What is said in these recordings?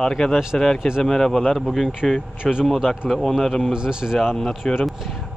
Arkadaşlar herkese merhabalar. Bugünkü çözüm odaklı onarımımızı size anlatıyorum.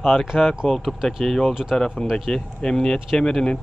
Arka koltuktaki yolcu tarafındaki emniyet kemerinin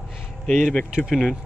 airbag tüpünün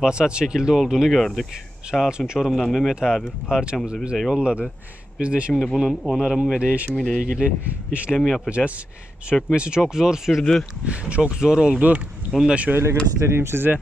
vasat şekilde olduğunu gördük. Sağ olsun Çorum'dan Mehmet abi parçamızı bize yolladı. Biz de şimdi bunun onarımı ve değişimiyle ilgili işlemi yapacağız. Sökmesi çok zor sürdü. Çok zor oldu. Bunu da şöyle göstereyim size.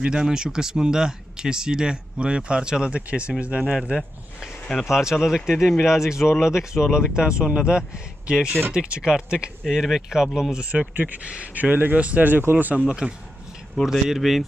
Vidanın şu kısmında kesiyle burayı parçaladık. Kesimiz de nerede? Yani parçaladık dediğim birazcık zorladık. Zorladıktan sonra da gevşettik, çıkarttık. Airbag kablomuzu söktük. Şöyle gösterecek olursam bakın. Burada airbag'in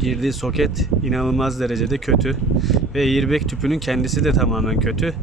girdiği soket inanılmaz derecede kötü. Ve airbag tüpünün kendisi de tamamen kötü.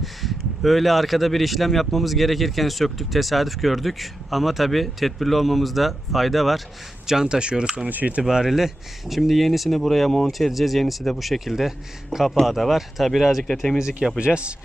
Öyle arkada bir işlem yapmamız gerekirken söktük tesadüf gördük. Ama tabi tedbirli olmamızda fayda var. Can taşıyoruz sonuç itibariyle. Şimdi yenisini buraya monte edeceğiz. Yenisi de bu şekilde. Kapağı da var. Tabi birazcık da temizlik yapacağız.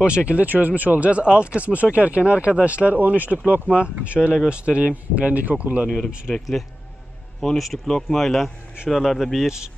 O şekilde çözmüş olacağız. Alt kısmı sökerken arkadaşlar 13'lük lokma şöyle göstereyim. Ben Diko kullanıyorum sürekli. 13'lük lokmayla şuralarda bir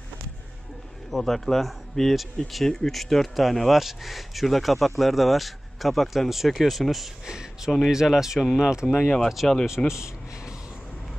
odakla 1, 2, 3, 4 tane var. Şurada kapakları da var. Kapaklarını söküyorsunuz. Sonra izolasyonun altından yavaşça alıyorsunuz.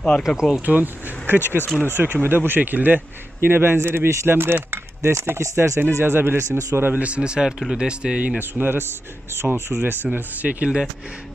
Arka koltuğun kıç kısmının sökümü de bu şekilde. Yine benzeri bir işlemde destek isterseniz yazabilirsiniz, sorabilirsiniz. Her türlü desteği yine sunarız. Sonsuz ve sınırsız şekilde.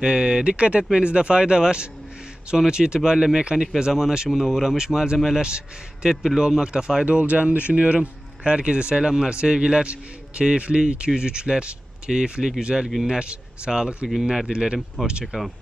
Ee, dikkat etmenizde fayda var. Sonuç itibariyle mekanik ve zaman aşımına uğramış malzemeler. Tedbirli olmakta fayda olacağını düşünüyorum. Herkese selamlar, sevgiler. Keyifli 203'ler, keyifli güzel günler, sağlıklı günler dilerim. Hoşçakalın.